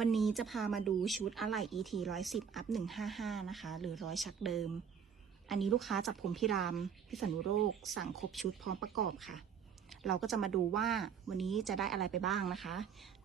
วันนี้จะพามาดูชุดอะไหล่ ET 110 up 155 นะคะ หรือ ร้อยชักเดิม อันนี้ลูกค้าจากผมพิราม พิษณุโลกสั่งครบชุดพร้อมประกอบค่ะ เราก็จะมาดูว่าวันนี้จะได้อะไรไปบ้างนะคะ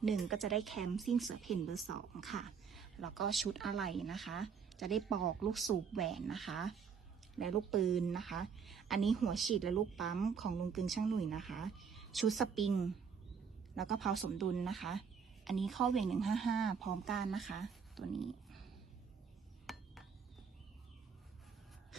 หนึ่งก็จะได้แคมซิ่งเสือเพ่นเบอร์สองค่ะ แล้วก็ชุดอะไหล่นะคะ จะได้ปอกลูกสูบแหวนนะคะ และลูกปืนนะคะ อันนี้หัวฉีดและลูกปั๊มของลุงกึงช่างหนุ่ยนะคะ ชุดสปริง แล้วก็เพาสมดุลนะคะ อันนี้ข้อเหวี่ยงหนึ่งห้าห้าพร้อมก้านนะคะ ตัวนี้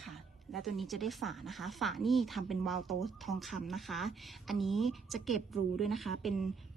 ค่ะ และตัวนี้จะได้ฝานะคะ ฝานี่ทำเป็นวาลโตทองคำนะคะ อันนี้จะเก็บรูด้วยนะคะ เป็น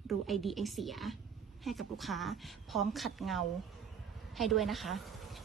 รูไอดีไอเสีย ให้กับลูกค้า พร้อมขัดเงาให้ด้วยนะคะ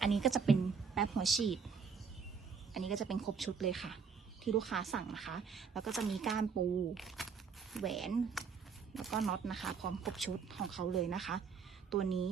อันนี้ก็จะเป็นแป๊บหัวฉีด อันนี้ก็จะเป็นครบชุดเลยค่ะ ที่ลูกค้าสั่งนะคะ แล้วก็จะมีก้านปู แหวน แล้วก็น็อตนะคะ พร้อมครบชุดของเขาเลยนะคะ ตัวนี้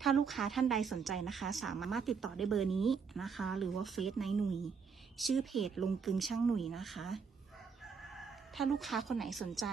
ถ้าลูกค้าท่านใดสนใจนะคะ สามารถติดต่อได้เบอร์นี้นะคะ หรือว่าเฟซในหนุ่ยชื่อเพจลงกึงช่างหนุ่ยนะคะ ถ้าลูกค้าคนไหนสนใจ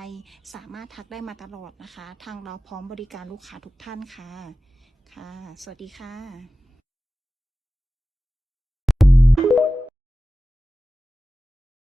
สามารถทักได้มาตลอดนะคะ ทางเราพร้อมบริการลูกค้าทุกท่านค่ะค่ะ สวัสดีค่ะ